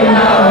now.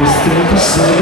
Быстрее, посадок,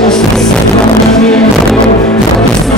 посадок, на посадок,